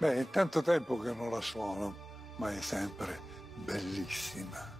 Beh, è tanto tempo che non la suono, ma è sempre bellissima.